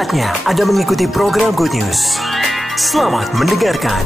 Saatnya Anda mengikuti program Good News. Selamat mendengarkan.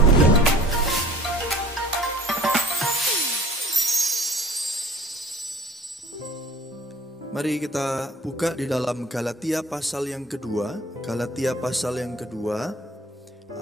Mari kita buka di dalam Galatia pasal yang kedua, Galatia pasal yang kedua,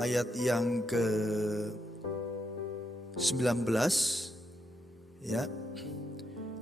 ayat yang ke 19 ya.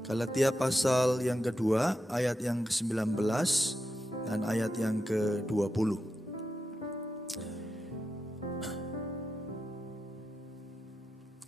Galatia pasal yang kedua, ayat yang ke-19 dan ayat yang ke-20.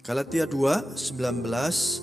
Galatia 2 19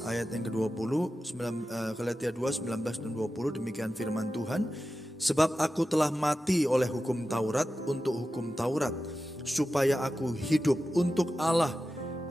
ayat yang ke-20 uh, Galatia 2 19 dan 20 demikian firman Tuhan. Sebab aku telah mati oleh hukum Taurat untuk hukum Taurat supaya aku hidup untuk Allah.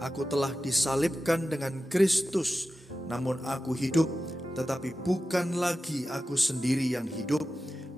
Aku telah disalibkan dengan Kristus namun aku hidup tetapi bukan lagi aku sendiri yang hidup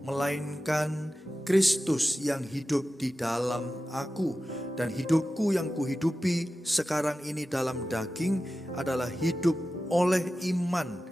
melainkan Kristus yang hidup di dalam aku dan hidupku yang kuhidupi sekarang ini dalam daging adalah hidup oleh iman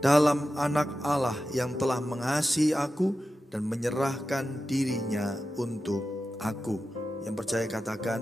dalam anak Allah yang telah mengasihi aku dan menyerahkan dirinya untuk aku. Yang percaya katakan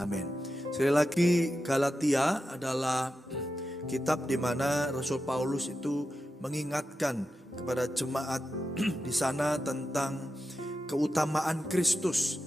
amin. Sekali lagi Galatia adalah kitab di mana Rasul Paulus itu mengingatkan kepada jemaat di sana tentang keutamaan Kristus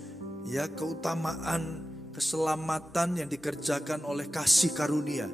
ya keutamaan keselamatan yang dikerjakan oleh kasih karunia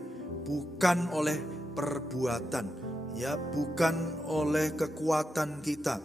bukan oleh perbuatan ya bukan oleh kekuatan kita.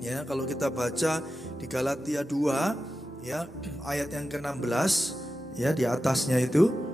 Ya kalau kita baca di Galatia 2 ya ayat yang ke-16 ya di atasnya itu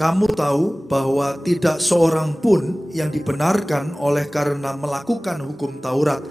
kamu tahu bahwa tidak seorang pun yang dibenarkan oleh karena melakukan hukum Taurat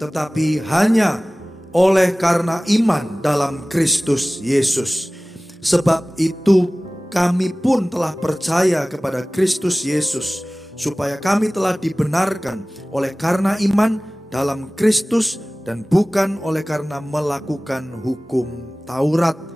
tetapi hanya oleh karena iman dalam Kristus Yesus. Sebab itu kami pun telah percaya kepada Kristus Yesus supaya kami telah dibenarkan oleh karena iman dalam Kristus dan bukan oleh karena melakukan hukum Taurat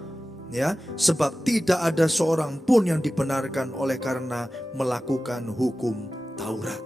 ya sebab tidak ada seorang pun yang dibenarkan oleh karena melakukan hukum Taurat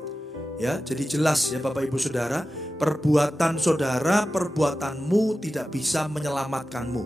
ya jadi jelas ya Bapak Ibu Saudara perbuatan saudara, perbuatanmu tidak bisa menyelamatkanmu.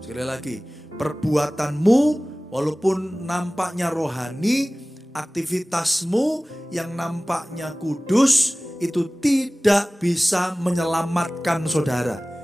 Sekali lagi, perbuatanmu walaupun nampaknya rohani, aktivitasmu yang nampaknya kudus itu tidak bisa menyelamatkan saudara.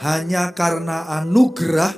Hanya karena anugerah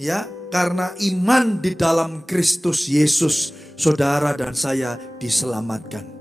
ya, karena iman di dalam Kristus Yesus, saudara dan saya diselamatkan.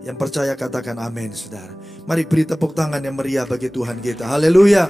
Yang percaya katakan amin, saudara. Mari beri tepuk tangan yang meriah bagi Tuhan kita. Haleluya.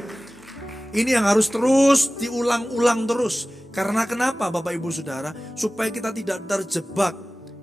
Ini yang harus terus diulang-ulang terus. Karena kenapa Bapak Ibu Saudara? Supaya kita tidak terjebak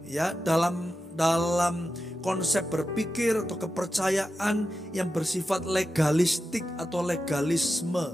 ya dalam dalam konsep berpikir atau kepercayaan yang bersifat legalistik atau legalisme.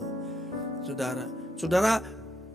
Saudara, Saudara,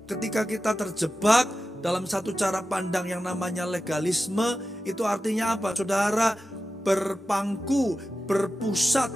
ketika kita terjebak dalam satu cara pandang yang namanya legalisme, itu artinya apa? Saudara berpangku, berpusat,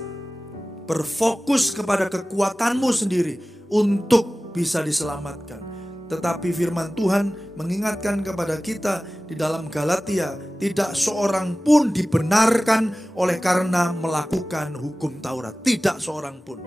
berfokus kepada kekuatanmu sendiri untuk bisa diselamatkan. Tetapi firman Tuhan mengingatkan kepada kita di dalam Galatia, tidak seorang pun dibenarkan oleh karena melakukan hukum Taurat. Tidak seorang pun.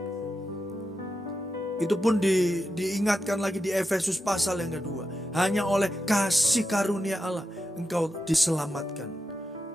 Itu pun di, diingatkan lagi di Efesus pasal yang kedua. Hanya oleh kasih karunia Allah engkau diselamatkan.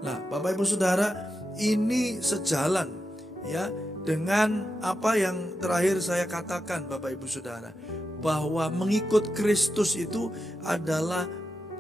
Nah, Bapak Ibu Saudara, ini sejalan ya dengan apa yang terakhir saya katakan Bapak Ibu Saudara, bahwa mengikut Kristus itu adalah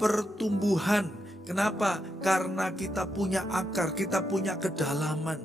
pertumbuhan. Kenapa? Karena kita punya akar, kita punya kedalaman.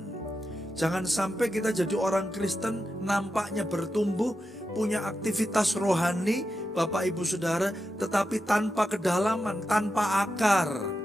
Jangan sampai kita jadi orang Kristen nampaknya bertumbuh, punya aktivitas rohani, Bapak Ibu Saudara, tetapi tanpa kedalaman, tanpa akar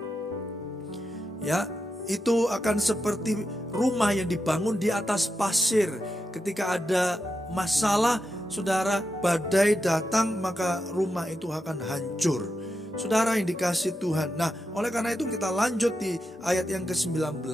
ya itu akan seperti rumah yang dibangun di atas pasir. Ketika ada masalah, saudara, badai datang, maka rumah itu akan hancur. Saudara yang dikasih Tuhan. Nah, oleh karena itu kita lanjut di ayat yang ke-19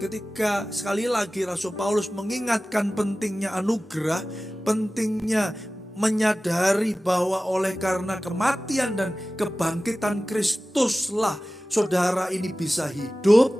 ketika sekali lagi Rasul Paulus mengingatkan pentingnya anugerah, pentingnya menyadari bahwa oleh karena kematian dan kebangkitan Kristuslah saudara ini bisa hidup.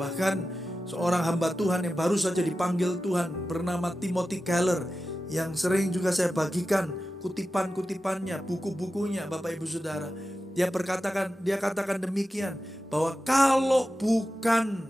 Bahkan seorang hamba Tuhan yang baru saja dipanggil Tuhan bernama Timothy Keller yang sering juga saya bagikan kutipan-kutipannya, buku-bukunya Bapak Ibu Saudara. Dia berkatakan, dia katakan demikian bahwa kalau bukan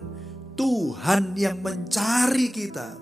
Tuhan yang mencari kita,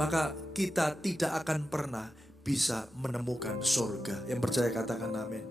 maka kita tidak akan pernah bisa menemukan surga. Yang percaya katakan amin.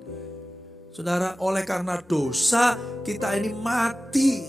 Saudara, oleh karena dosa kita ini mati.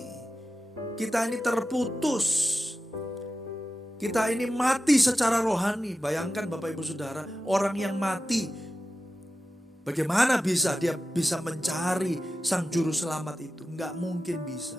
Kita ini terputus. Kita ini mati secara rohani. Bayangkan Bapak Ibu Saudara, orang yang mati Bagaimana bisa dia bisa mencari sang juru selamat itu? Enggak mungkin bisa.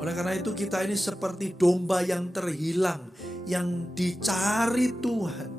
Oleh karena itu kita ini seperti domba yang terhilang, yang dicari Tuhan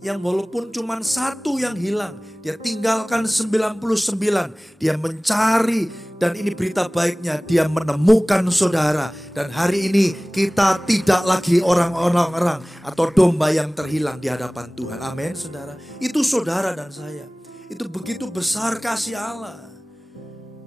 yang walaupun cuma satu yang hilang, dia tinggalkan 99, dia mencari dan ini berita baiknya, dia menemukan saudara dan hari ini kita tidak lagi orang-orang atau domba yang terhilang di hadapan Tuhan. Amin, saudara. Itu saudara dan saya. Itu begitu besar kasih Allah.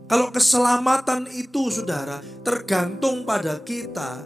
Kalau keselamatan itu saudara tergantung pada kita,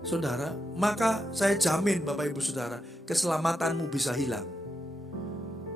saudara, maka saya jamin Bapak Ibu Saudara, keselamatanmu bisa hilang.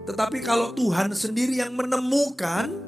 Tetapi kalau Tuhan sendiri yang menemukan,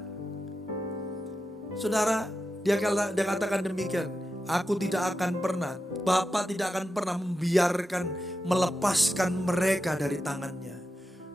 saudara, dia, dia katakan demikian, aku tidak akan pernah, Bapak tidak akan pernah membiarkan, melepaskan mereka dari tangannya.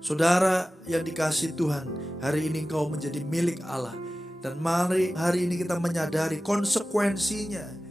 Saudara yang dikasih Tuhan, hari ini kau menjadi milik Allah. Dan mari hari ini kita menyadari konsekuensinya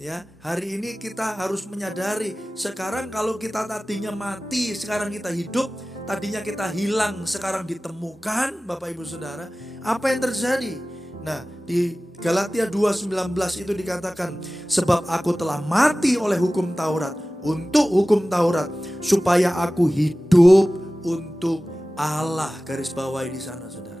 Ya, hari ini kita harus menyadari sekarang kalau kita tadinya mati, sekarang kita hidup, tadinya kita hilang, sekarang ditemukan, Bapak Ibu Saudara. Apa yang terjadi? Nah, di Galatia 2:19 itu dikatakan, "Sebab aku telah mati oleh hukum Taurat untuk hukum Taurat supaya aku hidup untuk Allah." Garis bawahi di sana, Saudara.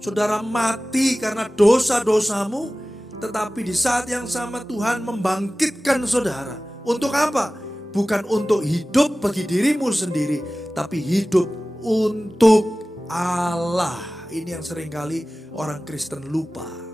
Saudara mati karena dosa-dosamu, tetapi di saat yang sama Tuhan membangkitkan saudara. Untuk apa? Bukan untuk hidup bagi dirimu sendiri, tapi hidup untuk Allah. Ini yang sering kali orang Kristen lupa.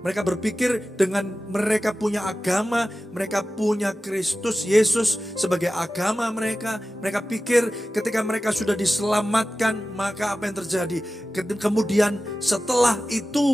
Mereka berpikir dengan mereka punya agama, mereka punya Kristus Yesus sebagai agama mereka. Mereka pikir ketika mereka sudah diselamatkan, maka apa yang terjadi? Kemudian setelah itu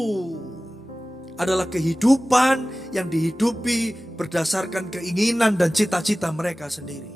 adalah kehidupan yang dihidupi berdasarkan keinginan dan cita-cita mereka sendiri.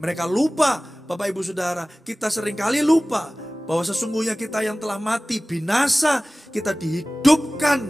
Mereka lupa, Bapak Ibu Saudara, kita sering kali lupa bahwa sesungguhnya kita yang telah mati binasa, kita dihidupkan,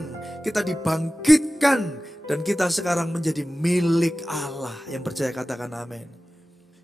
kita dibangkitkan, dan kita sekarang menjadi milik Allah. Yang percaya katakan amin.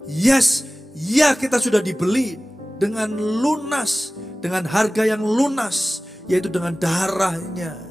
Yes, ya kita sudah dibeli dengan lunas, dengan harga yang lunas, yaitu dengan darahnya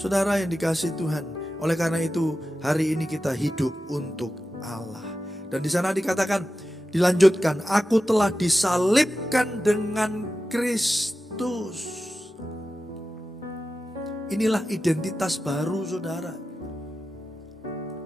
Saudara yang dikasih Tuhan, oleh karena itu hari ini kita hidup untuk Allah. Dan di sana dikatakan, dilanjutkan, aku telah disalibkan dengan Kristus. Inilah identitas baru saudara.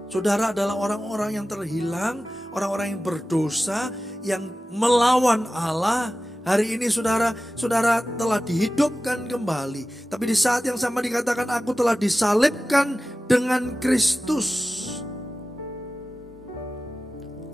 Saudara adalah orang-orang yang terhilang, orang-orang yang berdosa, yang melawan Allah, Hari ini saudara, saudara telah dihidupkan kembali. Tapi di saat yang sama dikatakan aku telah disalibkan dengan Kristus.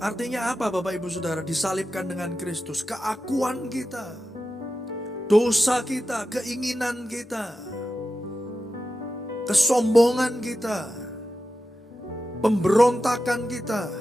Artinya apa Bapak Ibu Saudara? Disalibkan dengan Kristus. Keakuan kita. Dosa kita, keinginan kita. Kesombongan kita. Pemberontakan kita.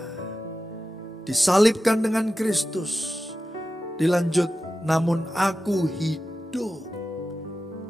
Disalibkan dengan Kristus. Dilanjut namun aku hidup.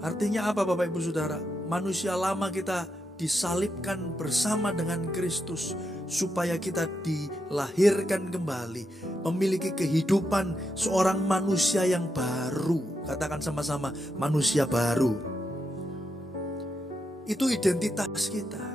Artinya apa Bapak Ibu Saudara? Manusia lama kita disalibkan bersama dengan Kristus supaya kita dilahirkan kembali, memiliki kehidupan seorang manusia yang baru. Katakan sama-sama, manusia baru. Itu identitas kita.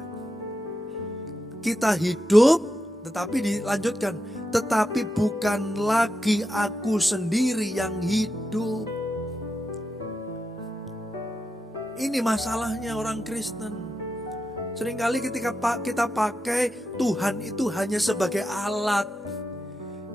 Kita hidup tetapi dilanjutkan tetapi bukan lagi aku sendiri yang hidup. Ini masalahnya orang Kristen. Seringkali ketika kita pakai Tuhan itu hanya sebagai alat.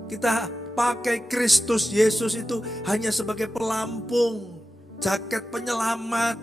Kita pakai Kristus Yesus itu hanya sebagai pelampung, jaket penyelamat.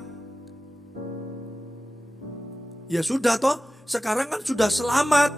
Ya sudah toh, sekarang kan sudah selamat.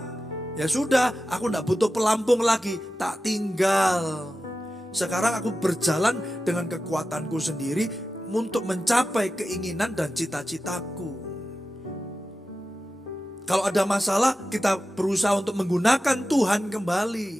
Ya sudah, aku tidak butuh pelampung lagi, tak tinggal. Sekarang aku berjalan dengan kekuatanku sendiri untuk mencapai keinginan dan cita-citaku. Kalau ada masalah, kita berusaha untuk menggunakan Tuhan kembali,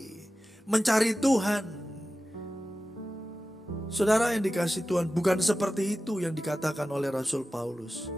mencari Tuhan. Saudara yang dikasih Tuhan, bukan seperti itu yang dikatakan oleh Rasul Paulus.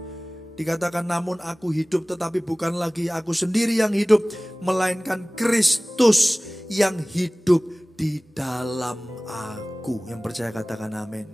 Dikatakan namun aku hidup tetapi bukan lagi aku sendiri yang hidup. Melainkan Kristus yang hidup di dalam aku. Yang percaya katakan amin.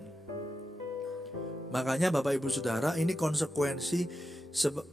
Makanya Bapak Ibu Saudara ini konsekuensi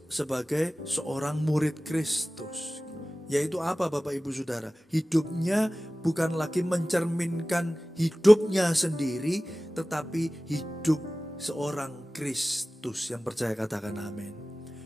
sebagai seorang murid Kristus. Yaitu apa Bapak Ibu Saudara? Hidupnya bukan lagi mencerminkan hidupnya sendiri tetapi hidup seorang Kristus yang percaya katakan amin.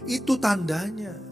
Itu tandanya.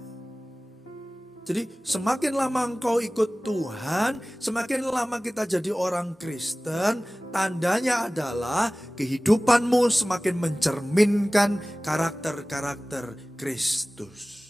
Jadi semakin lama engkau ikut Tuhan, semakin lama kita jadi orang Kristen, tandanya adalah kehidupanmu semakin mencerminkan karakter-karakter Kristus.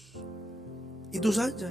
Itu saja.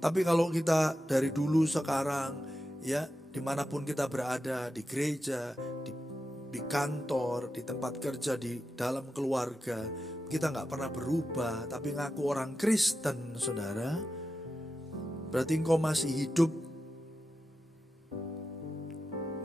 Tapi kalau kita dari dulu sekarang, ya di mana pun kita berada, di gereja, di di kantor, di tempat kerja, di dalam keluarga, kita nggak pernah berubah, tapi ngaku orang Kristen, saudara, berarti engkau masih hidup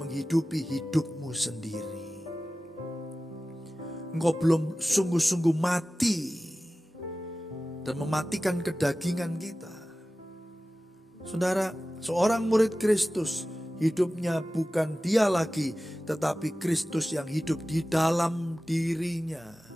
menghidupi hidupmu sendiri. Engkau belum sungguh-sungguh mati dan mematikan kedagingan kita. Saudara, seorang murid Kristus hidupnya bukan dia lagi, tetapi Kristus yang hidup di dalam dirinya.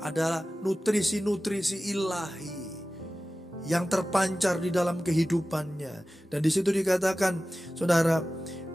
Adalah nutrisi-nutrisi ilahi yang terpancar di dalam kehidupannya. Dan di situ dikatakan, saudara,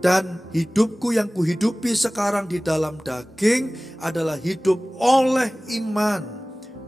dan hidupku yang kuhidupi sekarang di dalam daging adalah hidup oleh iman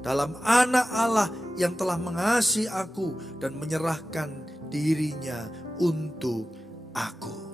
dalam anak Allah yang telah mengasihi aku dan menyerahkan dirinya untuk aku.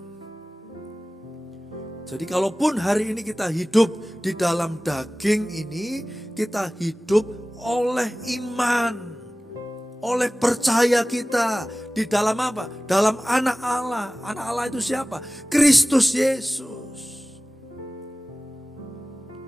Jadi kalaupun hari ini kita hidup di dalam daging ini, kita hidup oleh iman. Oleh percaya kita di dalam apa? Dalam anak Allah. Anak Allah itu siapa? Kristus Yesus.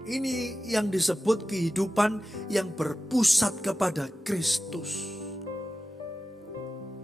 Ini yang disebut kehidupan yang berpusat kepada Kristus.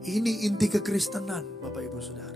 Ini inti kekristenan, Bapak Ibu Saudara.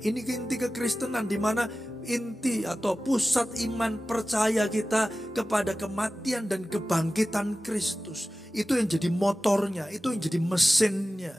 Ini inti kekristenan di mana inti atau pusat iman percaya kita kepada kematian dan kebangkitan Kristus. Itu yang jadi motornya, itu yang jadi mesinnya.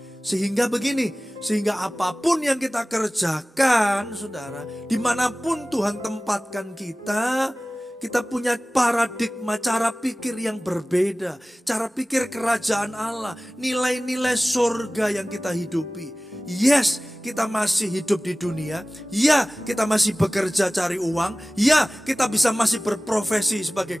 Sehingga begini, sehingga apa pun yang kita kerjakan, saudara, di mana pun Tuhan tempatkan kita, kita punya paradigma cara pikir yang berbeda, cara pikir kerajaan Allah, nilai-nilai surga yang kita hidupi. Yes, kita masih hidup di dunia. Ya, kita masih bekerja cari uang. Ya, kita bisa masih berprofesi sebagai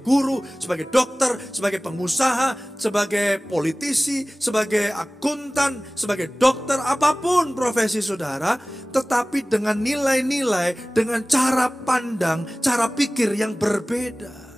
guru, sebagai dokter, sebagai pengusaha, sebagai politisi, sebagai akuntan, sebagai dokter, apa pun profesi saudara. Tetapi dengan nilai-nilai, dengan cara pandang, cara pikir yang berbeda.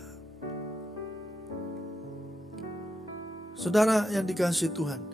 Saudara yang dikasih Tuhan,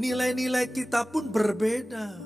nilai-nilai kita pun berbeda.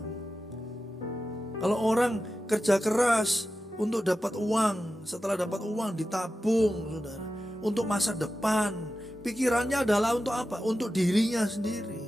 Kalau orang kerja keras untuk dapat uang, setelah dapat uang ditabung, saudara, untuk masa depan. Pikirannya adalah untuk apa? Untuk dirinya sendiri.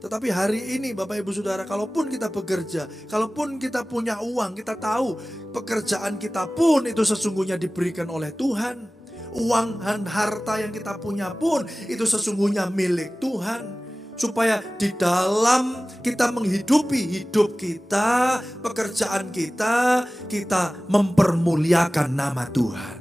Tetapi hari ini Bapak Ibu Saudara, kalaupun kita bekerja, kalaupun kita punya uang, kita tahu pekerjaan kita pun itu sesungguhnya diberikan oleh Tuhan. Uang dan harta yang kita punya pun itu sesungguhnya milik Tuhan supaya di dalam kita menghidupi hidup kita, pekerjaan kita, kita mempermuliakan nama Tuhan.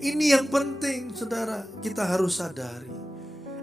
Ini yang penting, saudara, kita harus sadari.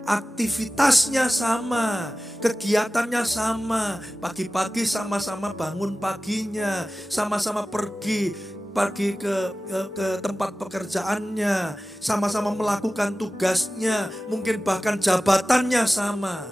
Aktivitasnya sama, kegiatannya sama. Pagi-pagi sama-sama bangun paginya, sama-sama pergi pergi ke, ke, ke tempat pekerjaannya, sama-sama melakukan tugasnya, mungkin bahkan jabatannya sama,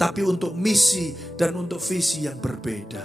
tapi untuk misi dan untuk visi yang berbeda.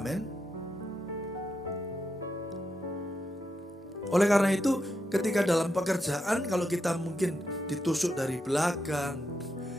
Amin. Oleh karena itu, ketika dalam pekerjaan kalau kita mungkin ditusuk dari belakang,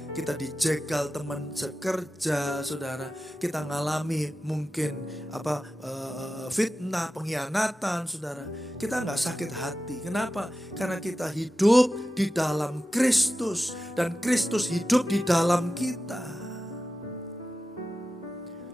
kita dijegal teman sekerja, saudara, kita ngalami mungkin apa uh, fitnah, pengkhianatan, saudara, kita nggak sakit hati. Kenapa? Karena kita hidup di dalam Kristus dan Kristus hidup di dalam kita.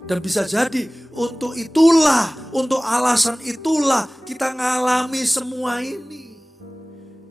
Dan bisa jadi untuk itulah, untuk alasan itulah kita ngalami semua ini.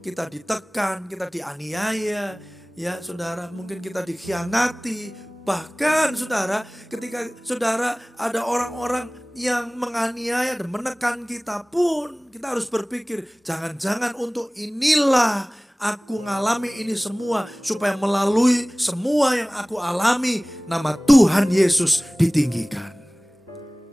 Kita ditekan, kita dianiaya, ya saudara, mungkin kita dikhianati. Bahkan saudara, ketika saudara ada orang-orang yang menganiaya dan menekan kita pun, kita harus berpikir, jangan-jangan untuk inilah aku ngalami ini semua supaya melalui semua yang aku alami nama Tuhan Yesus ditinggikan.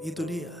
Itu dia.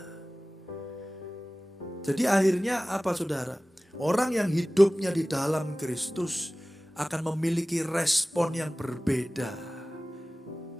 Jadi akhirnya apa saudara? Orang yang hidupnya di dalam Kristus akan memiliki respon yang berbeda.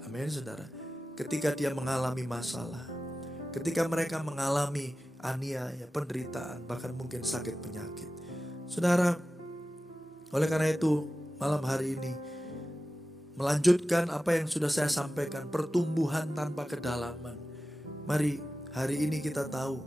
Amin saudara. Ketika dia mengalami masalah. Ketika mereka mengalami aniaya, penderitaan, bahkan mungkin sakit penyakit. Saudara, oleh karena itu, malam hari ini melanjutkan apa yang sudah saya sampaikan, pertumbuhan tanpa kedalaman. Mari hari ini kita tahu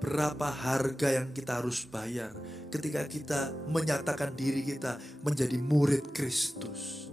berapa harga yang kita harus bayar ketika kita menyatakan diri kita menjadi murid Kristus.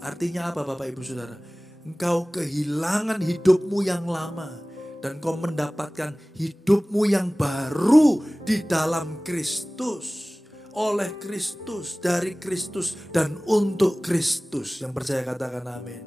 Artinya apa Bapak Ibu Saudara? Engkau kehilangan hidupmu yang lama dan kau mendapatkan hidupmu yang baru di dalam Kristus oleh Kristus, dari Kristus, dan untuk Kristus. Yang percaya katakan amin.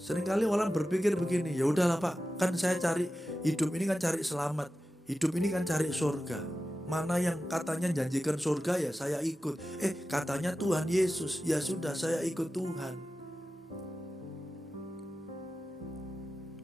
Seringkali orang berpikir begini, ya udahlah Pak, kan saya cari hidup ini kan cari selamat, hidup ini kan cari surga. Mana yang katanya janjikan surga ya saya ikut. Eh katanya Tuhan Yesus, ya sudah saya ikut Tuhan.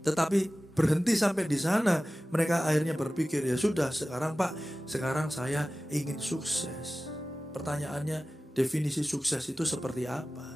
Tetapi berhenti sampai di sana. Mereka akhirnya berpikir, ya sudah sekarang Pak, sekarang saya ingin sukses. Pertanyaannya, definisi sukses itu seperti apa?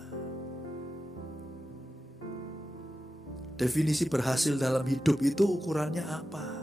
Definisi berhasil dalam hidup itu ukurannya apa?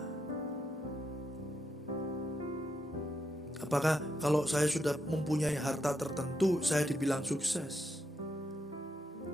Apakah kalau saya sudah mempunyai harta tertentu, saya dibilang sukses?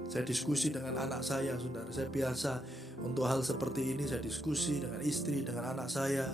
Saya diskusi dengan anak saya, saudara. Saya biasa untuk hal seperti ini saya diskusi dengan istri, dengan anak saya.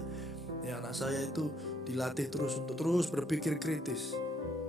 Ya, anak saya itu dilatih terus untuk terus berpikir kritis.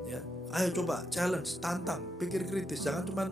Ya, ayo coba challenge, tantang, pikir kritis. Jangan cuma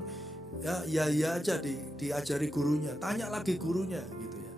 ya ya ya aja di, diajari gurunya, tanya lagi gurunya gitu ya.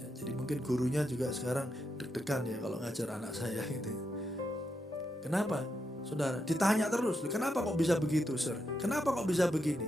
ya. Jadi mungkin gurunya juga sekarang deg-degan ya kalau ngajar anak saya gitu. Ya. Kenapa? Saudara, ditanya terus, kenapa kok bisa begitu, Sir? Kenapa kok bisa begini?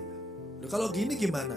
Kalau gini gimana?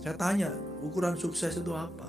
Saya tanya, ukuran sukses itu apa?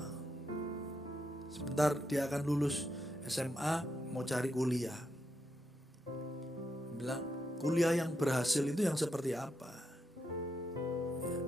Sebentar dia akan lulus SMA, mau cari kuliah. Bilang, kuliah yang berhasil itu yang seperti apa? Ya.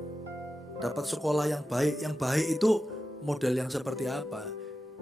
Dapat sekolah yang baik, yang baik itu model yang seperti apa?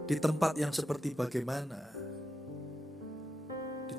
Di tempat yang seperti bagaimana?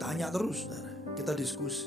Ditanya terus, kita diskusi.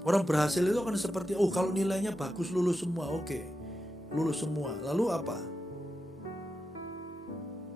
Orang berhasil itu akan seperti, oh kalau nilainya bagus lulus semua, oke. Okay. Lulus semua. Lalu apa?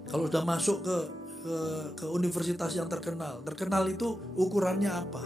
Kalau sudah masuk ke, ke ke universitas yang terkenal, terkenal itu ukurannya apa?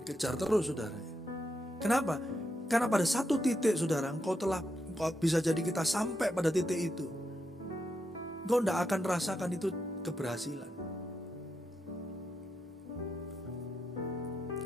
Dikejar terus saudara. Kenapa? Karena pada satu titik saudara, engkau telah engkau bisa jadi kita sampai pada titik itu. Engkau tidak akan rasakan itu keberhasilan.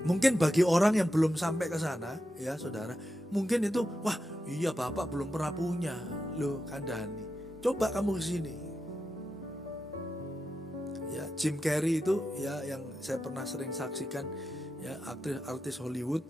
Mungkin bagi orang yang belum sampai ke sana, ya saudara, mungkin itu, wah iya bapak belum pernah punya, loh kandani. Coba kamu ke sini. Ya Jim Carrey itu ya yang saya pernah sering saksikan, ya artis artis Hollywood,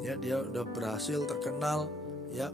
ya dia udah berhasil terkenal, ya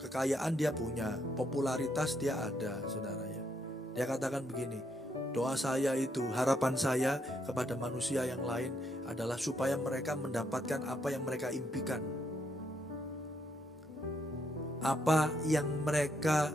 kekayaan dia punya, popularitas dia ada, saudara ya. Dia katakan begini, doa saya itu, harapan saya kepada manusia yang lain adalah supaya mereka mendapatkan apa yang mereka impikan. Apa yang mereka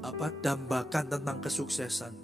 apa dambakan tentang kesuksesan.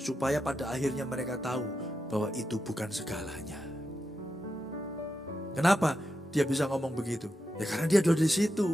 Supaya pada akhirnya mereka tahu bahwa itu bukan segalanya. Kenapa dia bisa ngomong begitu? Ya karena dia ada di situ.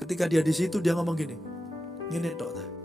Ketika dia di situ dia ngomong gini, ini dok,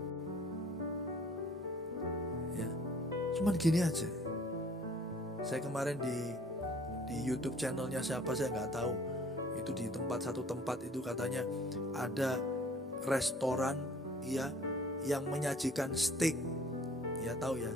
cuman gini aja. Saya kemarin di di YouTube channelnya siapa saya nggak tahu. Itu di tempat satu tempat itu katanya ada restoran ya yang menyajikan steak. Ya tahu ya?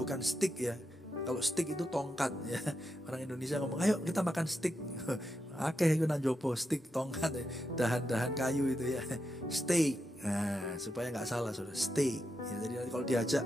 Bukan steak ya. Kalau stick itu tongkat ya. Orang Indonesia ngomong ayo kita makan stick oke itu jopo stick tongkat ya. Dahan-dahan kayu itu ya. Steak. Nah supaya nggak salah sudah steak. Ya, jadi kalau diajak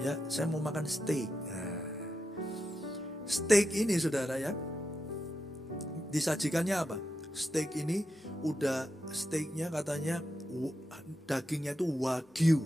ya saya mau makan steak. Nah, steak ini saudara ya disajikannya apa? Steak ini udah steaknya katanya dagingnya itu wagyu.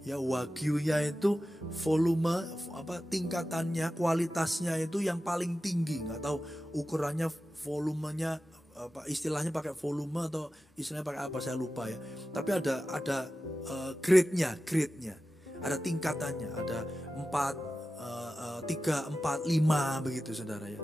Ya wagyunya itu volume apa tingkatannya kualitasnya itu yang paling tinggi. Nggak tahu ukurannya volumenya apa istilahnya pakai volume atau istilahnya pakai apa saya lupa ya. Tapi ada ada uh, grade-nya grade-nya ada tingkatannya ada empat uh, uh, tiga empat lima begitu saudara ya.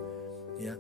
Ya.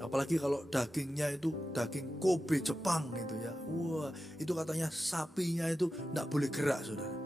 Apalagi kalau dagingnya itu daging Kobe Jepang gitu ya. Wah itu katanya sapinya itu tidak boleh gerak saudara.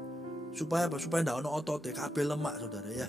Supaya apa? Supaya tidak ono otot ya. Lemak saudara ya.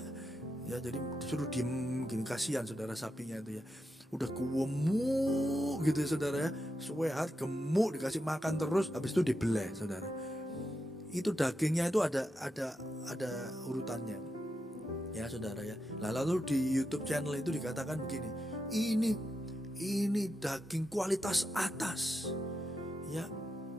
Ya jadi disuruh diem gini. Kasihan saudara sapinya itu ya. Udah gemuk gitu ya saudara ya. Sehat gemuk dikasih makan terus habis itu dibeleh saudara itu dagingnya itu ada ada ada urutannya. Ya saudara ya. Nah, lalu di YouTube channel itu dikatakan begini ini ini daging kualitas atas. Ya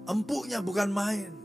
empuknya bukan main.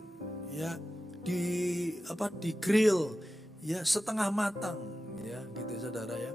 Ya di apa di grill. Ya setengah matang. Ya gitu saudara ya.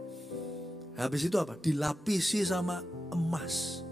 Habis itu apa? Dilapisi sama emas.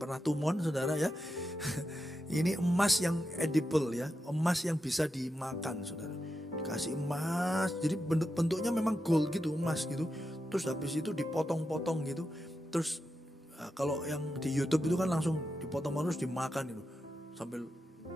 Pernah tumon saudara ya ini emas yang edible ya emas yang bisa dimakan saudara. Dikasih emas jadi bentuk bentuknya memang gold gitu emas gitu. Terus habis itu dipotong-potong gitu. Terus kalau yang di YouTube itu kan langsung dipotong terus dimakan itu sambil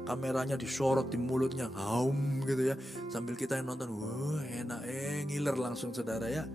kameranya disorot di mulutnya haum gitu ya. Sambil kita yang nonton wah enak eh ngiler langsung saudara ya.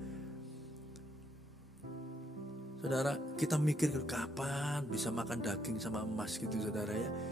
Saudara kita mikir kapan bisa makan daging sama emas gitu saudara ya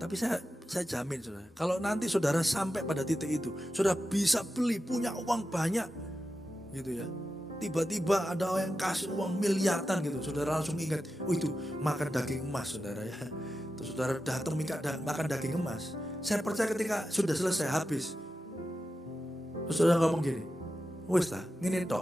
tapi saya saya jamin saudara kalau nanti saudara sampai pada titik itu saudara bisa beli punya uang banyak gitu ya tiba-tiba ada yang kasih uang miliaran gitu saudara langsung ingat oh itu makan daging emas saudara ya Terus saudara datang minta makan daging emas. Saya percaya ketika sudah selesai habis. Terus saudara ngomong gini, wes lah, ini. Gitu,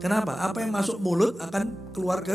Kenapa? Apa yang masuk mulut akan keluar ke,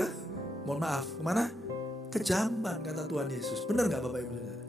mohon maaf, ke mana? Ke jamban kata Tuhan Yesus. Benar nggak Bapak Ibu Saudara?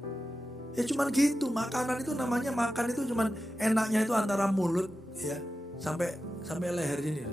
Ya cuman gitu, makanan itu namanya makan itu cuman enaknya itu antara mulut ya sampai sampai leher ini.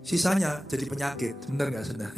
Sisanya jadi penyakit, benar nggak saudara?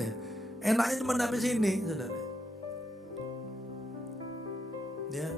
Enaknya cuma sampai sini, saudara ya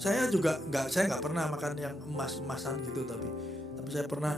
saya juga nggak saya nggak pernah makan yang emas emasan gitu tapi tapi saya pernah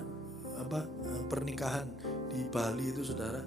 apa eh, pernikahan di Bali itu saudara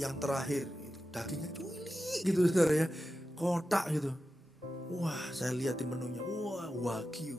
yang terakhir dagingnya culik gitu saudara ya. Kotak gitu. Wah saya lihat di menunya. Wah wagyu.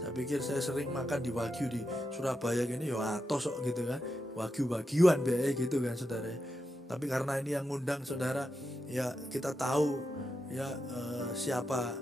Saya pikir saya sering makan di wagyu di Surabaya gini ya atos gitu kan. Wagyu wagyuan be gitu kan saudara tapi karena ini yang ngundang saudara ya kita tahu ya uh, siapa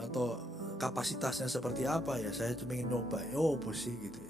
atau kapasitasnya seperti apa ya. Saya cuma ingin nyoba. Oh bos sih gitu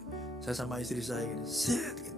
saya sama istri saya gini gitu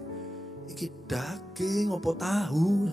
daging opo tahu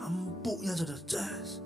empuknya sudah jas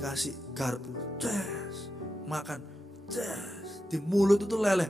kasih garpu jas makan jas di mulut itu leleh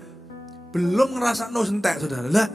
belum ngerasa no sentek saudara lah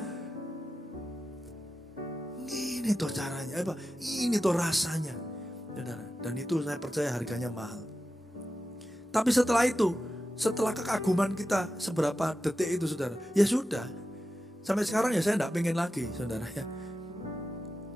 ini tuh caranya apa ini tuh rasanya saudara. Dan itu saya percaya harganya mahal. Tapi setelah itu, setelah kekaguman kita seberapa detik itu saudara, ya sudah. Sampai sekarang ya saya tidak pengen lagi saudara ya.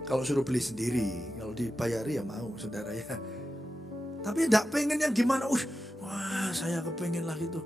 Kalau suruh beli sendiri, kalau dibayari ya mau saudara ya. Tapi tidak pengen yang gimana, uh, wah saya kepengen lagi tuh,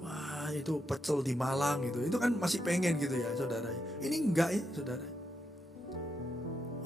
wah itu pecel di Malang gitu, itu kan masih pengen gitu ya saudara. Ini enggak ya saudara.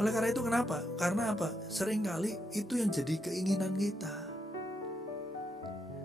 Oleh karena itu kenapa? Karena apa? Seringkali itu yang jadi keinginan kita.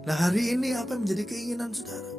Nah hari ini apa yang menjadi keinginan saudara?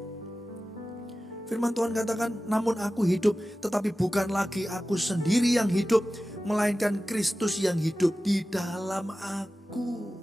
Firman Tuhan katakan, namun aku hidup, tetapi bukan lagi aku sendiri yang hidup, melainkan Kristus yang hidup di dalam aku.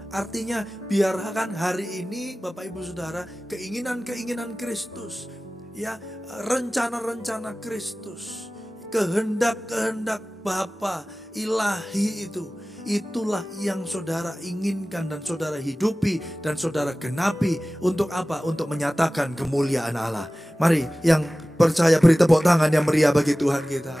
Artinya biarkan hari ini Bapak Ibu Saudara keinginan-keinginan Kristus ya rencana-rencana Kristus kehendak-kehendak Bapa ilahi itu itulah yang saudara inginkan dan saudara hidupi dan saudara genapi untuk apa? Untuk menyatakan kemuliaan Allah. Mari yang percaya beri tepuk tangan yang meriah bagi Tuhan kita.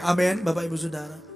Amin, Bapak Ibu Saudara.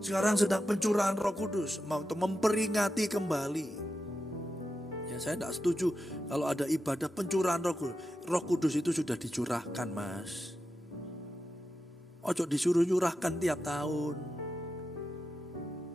Sekarang sedang pencurahan Roh Kudus untuk memperingati kembali. Ya, saya tidak setuju kalau ada ibadah pencurahan Roh Kudus. Roh Kudus itu sudah dicurahkan, Mas. Ojo disuruh curahkan tiap tahun.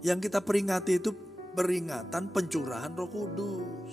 Yang kita peringati itu peringatan pencurahan Roh Kudus.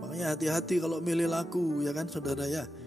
Makanya hati-hati kalau milih lagu ya kan saudara ya. ya.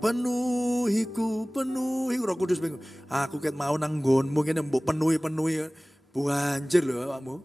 Penuhiku, penuhi Roh Kudus bingung. Aku ket mau nanggon mungkin mbok penuhi penuhi banjir loh awakmu.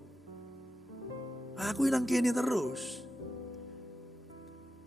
Aku nang kene terus.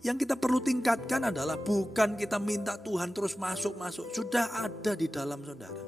Yang kita perlu tingkatkan adalah bukan kita minta Tuhan terus masuk-masuk. Sudah ada di dalam saudara.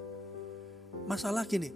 Masalah gini,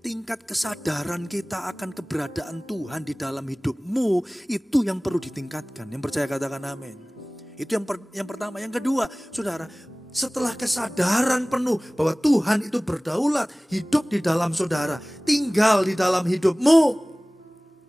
tingkat kesadaran kita akan keberadaan Tuhan di dalam hidupmu itu yang perlu ditingkatkan. Yang percaya katakan amin. Itu yang per, yang pertama. Yang kedua, Saudara, setelah kesadaran penuh bahwa Tuhan itu berdaulat, hidup di dalam saudara, tinggal di dalam hidupmu.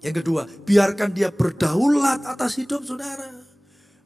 Yang kedua, biarkan dia berdaulat atas hidup saudara.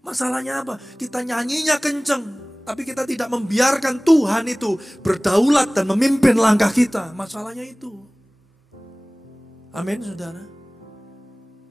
Masalahnya apa? Kita nyanyinya kenceng, tapi kita tidak membiarkan Tuhan itu berdaulat dan memimpin langkah kita. Masalahnya itu. Amin, saudara.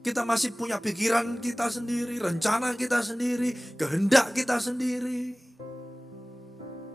Kita masih punya pikiran kita sendiri, rencana kita sendiri, kehendak kita sendiri.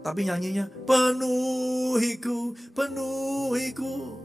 Tapi nyanyinya, penuhiku, penuhiku.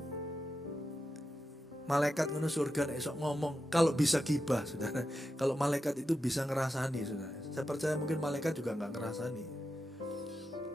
Malaikat ngono surga esok ngomong kalau bisa gibah saudara. Kalau malaikat itu bisa ngerasani saudara. Saya percaya mungkin malaikat juga nggak ngerasani.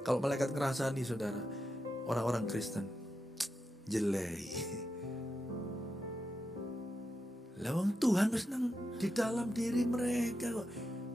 Kalau malaikat ngerasani saudara, orang-orang Kristen jelek. Lawang Tuhan senang di dalam diri mereka kok.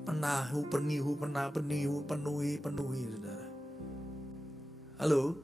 Penahu, penihu, penah, penihu, penuhi, penuhi saudara. Halo?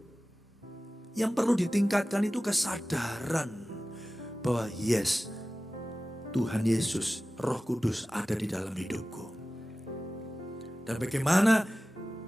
Yang perlu ditingkatkan itu kesadaran bahwa yes, Tuhan Yesus, Roh Kudus ada di dalam hidupku. Dan bagaimana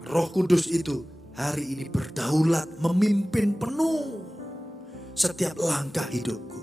Roh Kudus itu hari ini berdaulat memimpin penuh setiap langkah hidupku.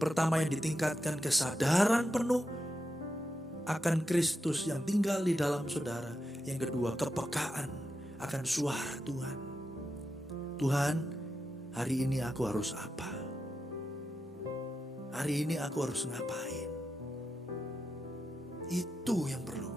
Pertama yang ditingkatkan kesadaran penuh akan Kristus yang tinggal di dalam saudara. Yang kedua kepekaan akan suara Tuhan. Tuhan, hari ini aku harus apa? Hari ini aku harus ngapain? Itu yang perlu.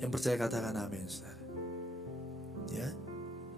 Yang percaya katakan amin. Ya.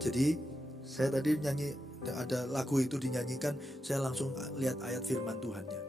Jadi saya tadi nyanyi ada lagu itu dinyanyikan, saya langsung lihat ayat firman Tuhan ya.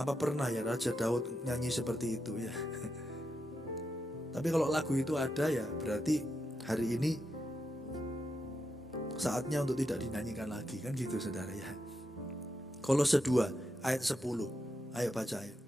Apa pernah ya Raja Daud nyanyi seperti itu ya? Tapi kalau lagu itu ada ya berarti hari ini saatnya untuk tidak dinyanyikan lagi kan gitu saudara ya. Kalau sedua ayat 10. Ayo baca ayat.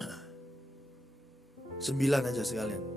Sembilan aja sekalian.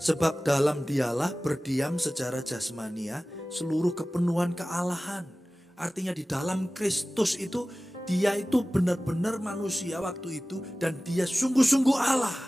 Sebab dalam dialah berdiam secara jasmania seluruh kepenuhan kealahan. Artinya di dalam Kristus itu dia itu benar-benar manusia waktu itu dan dia sungguh-sungguh Allah.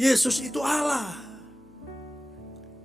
Yesus itu Allah.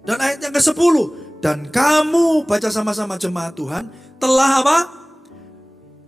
Dan ayat yang ke-10, dan kamu baca sama-sama jemaat Tuhan, telah apa?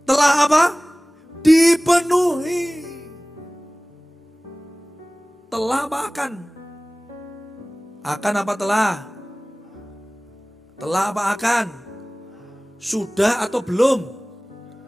Telah apa? Dipenuhi telah apa akan? Apa telah? Telah apa akan? Sudah atau belum?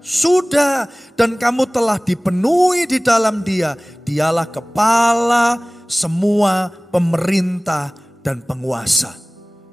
Sudah dan kamu telah dipenuhi di dalam dia. Dialah kepala semua pemerintah dan penguasa.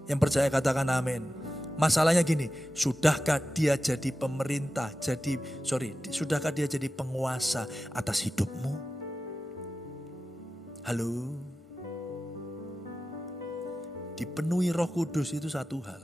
Yang percaya katakan amin. Masalahnya gini, sudahkah dia jadi pemerintah, jadi sorry, sudahkah dia jadi penguasa atas hidupmu? Halo dipenuhi Roh Kudus itu satu hal.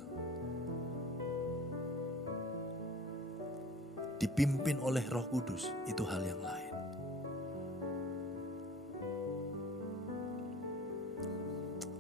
Dipimpin oleh Roh Kudus itu hal yang lain.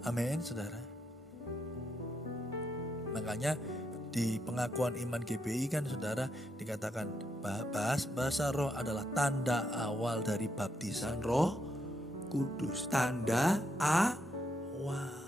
Amin, saudara. Makanya di pengakuan iman GBI kan saudara dikatakan bahas bahasa roh adalah tanda awal dari baptisan roh kudus. Tanda awal.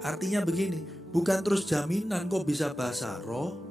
Artinya begini, bukan terus jaminan kok bisa bahasa roh.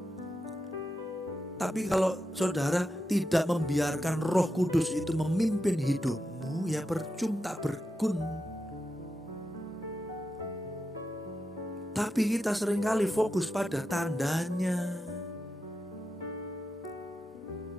Tapi kalau saudara tidak membiarkan roh kudus itu memimpin hidupmu, ya percuma tak bergun. Tapi kita sering kali fokus pada tandanya.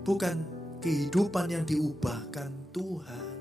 Bukan kehidupan yang diubahkan Tuhan.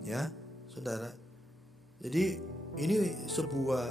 Ya, saudara. Jadi ini sebuah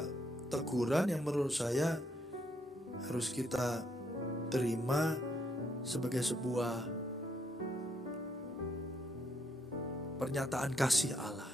teguran yang menurut saya harus kita terima sebagai sebuah pernyataan kasih Allah.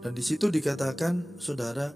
Dan di situ dikatakan, saudara,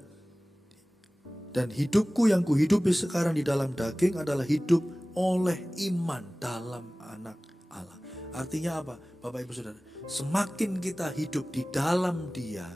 dan hidupku yang kuhidupi sekarang di dalam daging adalah hidup oleh iman dalam anak Allah. Artinya apa, Bapak Ibu Saudara? Semakin kita hidup di dalam Dia,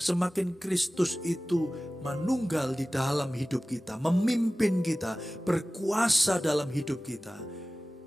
semakin Kristus itu menunggal di dalam hidup kita, memimpin kita, berkuasa dalam hidup kita.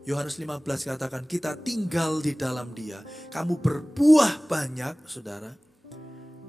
Yohanes 15 katakan kita tinggal di dalam Dia. Kamu berbuah banyak, Saudara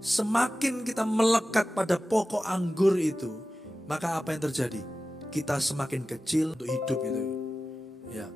Semakin kita melekat pada pokok anggur itu, maka apa yang terjadi? Kita semakin kecil untuk hidup itu. Ya,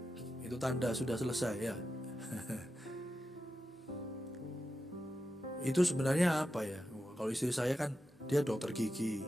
itu tanda sudah selesai ya. itu sebenarnya apa ya? Kalau istri saya kan dia dokter gigi.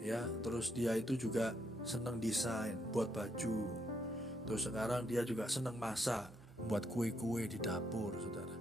Ya, terus dia itu juga senang desain buat baju. Terus sekarang dia juga senang masak, buat kue-kue di dapur, Saudara.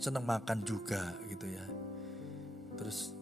Senang makan juga gitu ya terus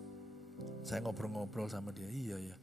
saya ngobrol-ngobrol sama dia iya ya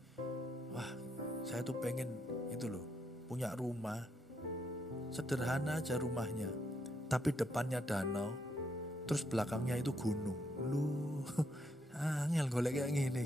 wah saya tuh pengen itu loh punya rumah sederhana aja rumahnya tapi depannya danau terus belakangnya itu gunung lu angel golek kayak gini.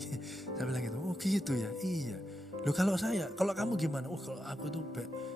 Saya bilang gitu oh gitu ya? Iya. Lo kalau saya kalau kamu gimana? Oh kalau aku tuh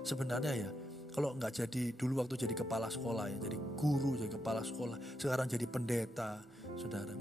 sebenarnya ya kalau nggak jadi dulu waktu jadi kepala sekolah ya jadi guru jadi kepala sekolah sekarang jadi pendeta saudara.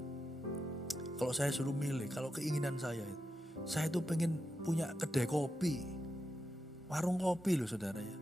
Kalau saya suruh milih, kalau keinginan saya, saya tuh pengen punya kedai kopi, warung kopi loh saudara ya.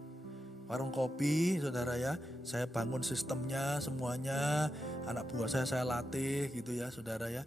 Warung kopi, saudara ya, saya bangun sistemnya semuanya, anak buah saya saya latih gitu ya, saudara ya.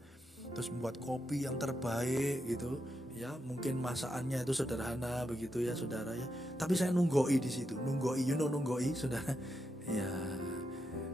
Terus membuat kopi yang terbaik gitu, ya. Mungkin masakannya itu sederhana begitu ya saudara ya. Tapi saya nunggoi di situ. Nunggoi you know nunggoi saudara. Ya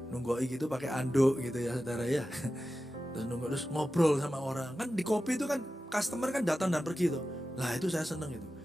nunggoi gitu pakai anduk gitu ya saudara ya. Terus nunggu terus ngobrol sama orang. Kan di kopi itu kan customer kan datang dan pergi tuh. Lah itu saya seneng itu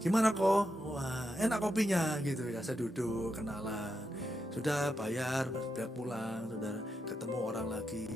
gimana kok? Wah enak kopinya gitu ya. Saya duduk kenalan. Sudah bayar sudah pulang sudah ketemu orang lagi.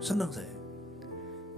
Seneng saya.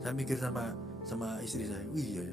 Saya mikir sama sama istri saya wih ya,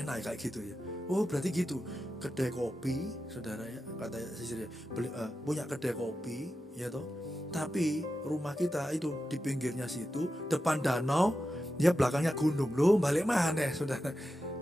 enak kayak gitu ya. Oh berarti gitu. Kedai kopi saudara ya kata istri beli, uh, punya kedai kopi ya toh. Tapi rumah kita itu di pinggirnya situ, depan danau, ya belakangnya gunung. Loh, balik mana saudara?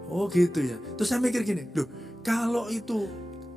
Oh gitu ya. Terus saya mikir gini, loh kalau itu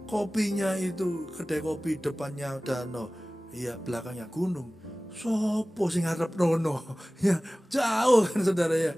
kopinya itu kedai kopi depannya danau, ya belakangnya gunung. Sopo sing ngarep nono? Ya jauh kan saudara ya.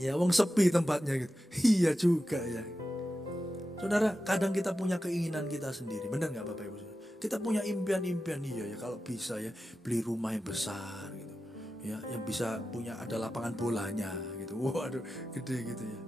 Ya wong sepi tempatnya gitu. Iya juga ya. Saudara, kadang kita punya keinginan kita sendiri. Benar nggak Bapak Ibu? Kita punya impian-impian iya ya kalau bisa ya beli rumah yang besar gitu. Ya, yang bisa punya ada lapangan bolanya gitu. Waduh, gede gitu ya.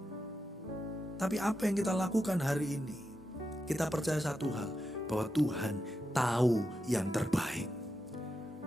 Tapi apa yang kita lakukan hari ini? Kita percaya satu hal, bahwa Tuhan tahu yang terbaik.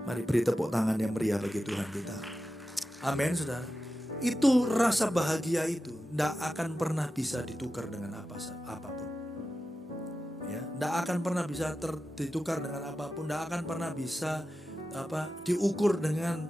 Mari beri tepuk tangan yang meriah bagi Tuhan kita. Amin, saudara. Itu rasa bahagia itu tidak akan pernah bisa ditukar dengan apa apa pun ya tidak akan pernah bisa ter, ditukar dengan apa pun tidak akan pernah bisa apa diukur dengan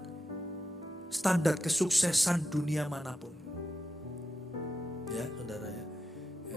standar kesuksesan dunia mana pun ya saudara ya,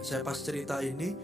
saya pas cerita ini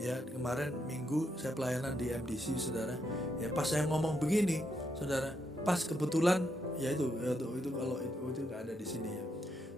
ya kemarin minggu saya pelayanan di MDC saudara ya pas saya ngomong begini saudara pas kebetulan ya itu ya itu, itu kalau itu itu nggak ada di sini ya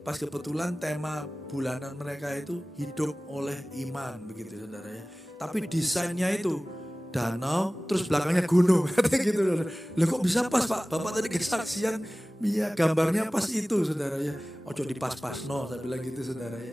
pas kebetulan tema bulanan mereka itu hidup oleh iman begitu saudara ya tapi desainnya itu danau, terus belakangnya gunung, katanya gitu. Loh kok bisa pas Pak? Bapak tadi kesaksian, iya gambarnya pas itu saudara ya. Ojo di pas-pas no, saya bilang gitu saudara ya.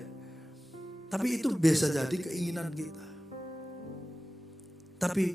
Tapi itu biasa jadi keinginan kita. Tapi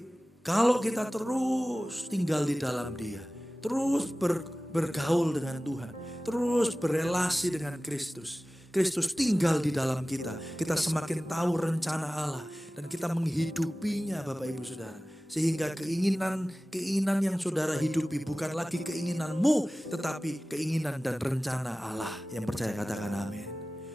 kalau kita terus tinggal di dalam dia, terus ber, bergaul dengan Tuhan, terus berelasi dengan Kristus, Kristus tinggal di dalam kita. Kita semakin tahu rencana Allah dan kita menghidupinya Bapak Ibu Saudara. Sehingga keinginan-keinginan yang saudara hidupi bukan lagi keinginanmu tetapi keinginan dan rencana Allah. Yang percaya katakan amin.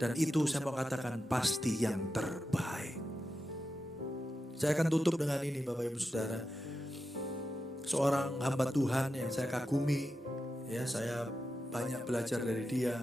Dan itu saya mau katakan pasti yang terbaik. Saya akan tutup dengan ini Bapak Ibu Saudara. Seorang hamba Tuhan yang saya kagumi, ya saya banyak belajar dari dia.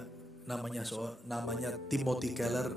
Namanya so, namanya Timothy Keller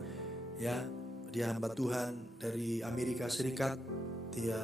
ya. Dia hamba Tuhan dari Amerika Serikat. Dia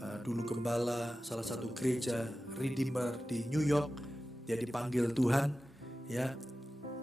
uh, dulu gembala salah satu gereja Redeemer di New York. Dia dipanggil Tuhan ya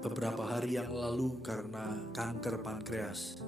beberapa hari yang lalu karena kanker pankreas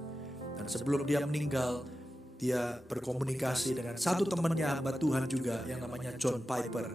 dan sebelum dia meninggal dia berkomunikasi dengan satu temannya hamba Tuhan juga yang namanya John Piper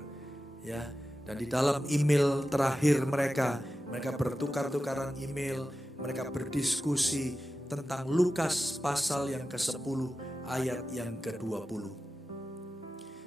ya dan di dalam email terakhir mereka mereka bertukar-tukaran email, mereka berdiskusi tentang Lukas pasal yang ke-10 ayat yang ke-20.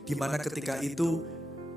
Di mana ketika itu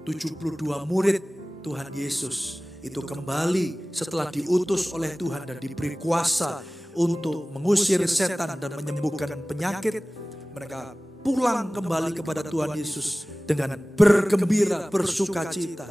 72 murid Tuhan Yesus itu kembali setelah diutus oleh Tuhan dan diberi kuasa untuk mengusir setan dan menyembuhkan penyakit, mereka pulang kembali kepada Tuhan Yesus dengan bergembira, bersuka cita.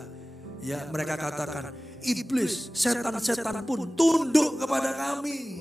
Ya, mereka katakan, iblis, setan-setan pun tunduk kepada kami.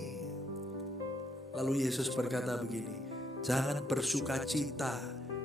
Lalu Yesus berkata begini, jangan bersuka cita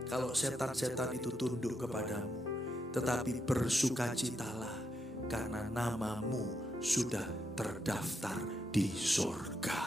kalau setan-setan itu tunduk kepadamu. Tetapi bersukacitalah karena namamu sudah terdaftar di surga.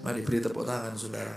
Mari beri tepuk tangan saudara.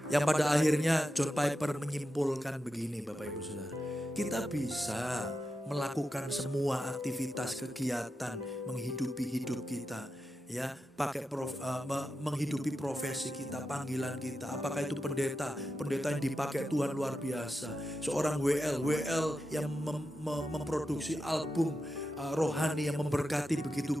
Yang pada akhirnya John Piper menyimpulkan begini Bapak Ibu Saudara. Kita bisa melakukan semua aktivitas kegiatan menghidupi hidup kita ya pakai prof, uh, menghidupi profesi kita panggilan kita. Apakah itu pendeta? Pendeta yang dipakai Tuhan luar biasa. Seorang WL WL yang mem, mem, memproduksi album uh, rohani yang memberkati begitu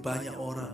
banyak orang.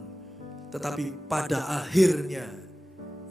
Tetapi pada akhirnya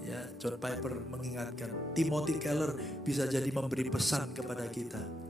ya John Piper mengingatkan Timothy Keller bisa jadi memberi pesan kepada kita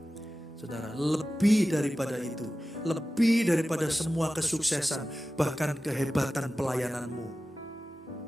Saudara, lebih daripada itu, lebih daripada semua kesuksesan, bahkan kehebatan pelayananmu,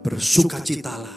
bersukacitalah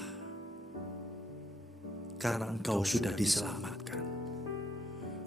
karena engkau sudah diselamatkan.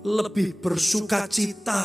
Lebih bersukacita,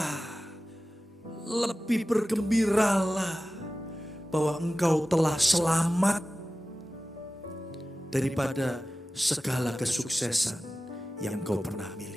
lebih bergembiralah bahwa engkau telah selamat daripada segala kesuksesan yang kau pernah miliki.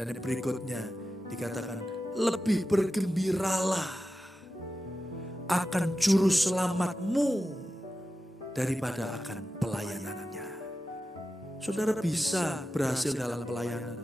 Dan yang berikutnya dikatakan lebih bergembiralah akan juru selamatmu daripada akan pelayanannya. Saudara bisa berhasil dalam pelayanan.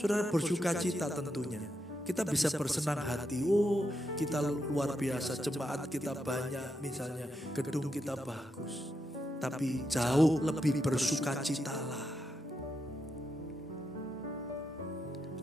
Saudara bersuka cita tentunya. Kita bisa bersenang hati, oh kita luar biasa, jemaat kita banyak, misalnya gedung kita bagus. Tapi jauh lebih bersuka citalah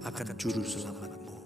akan juru selamatmu.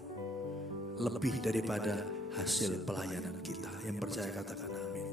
Lebih daripada hasil pelayanan kita. Yang percaya katakan amin.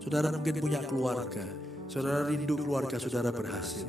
Saudara mungkin punya keluarga. Saudara rindu keluarga saudara berhasil.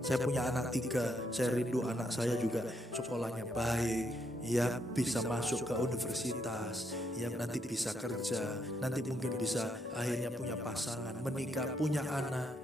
Saya punya anak tiga, saya rindu anak saya juga sekolahnya baik, ya bisa masuk ke universitas, yang nanti bisa kerja, nanti mungkin bisa akhirnya punya pasangan, menikah, punya anak,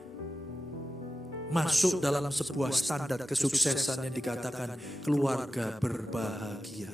masuk dalam sebuah standar kesuksesan yang dikatakan keluarga berbahagia.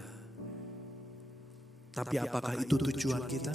Tapi apakah itu tujuan kita?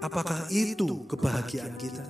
Apakah itu kebahagiaan kita?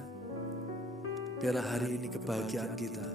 Biarlah hari ini kebahagiaan kita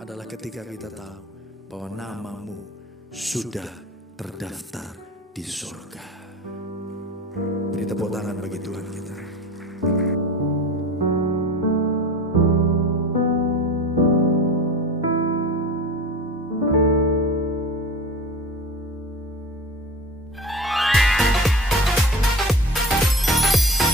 adalah ketika kita tahu bahwa namamu sudah terdaftar di surga. Beri tepuk tangan bagi Tuhan kita.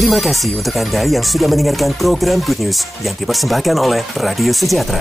Terima kasih untuk Anda yang sudah mendengarkan program Good News yang dipersembahkan oleh Radio Sejahtera.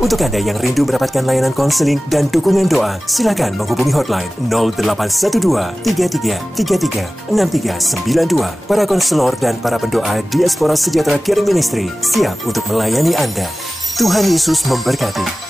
Untuk Anda yang rindu mendapatkan layanan konseling dan dukungan doa, silakan menghubungi hotline 0812 33 33 6392. Para konselor dan para pendoa Diaspora Sejahtera Caring Ministry siap untuk melayani Anda. Tuhan Yesus memberkati.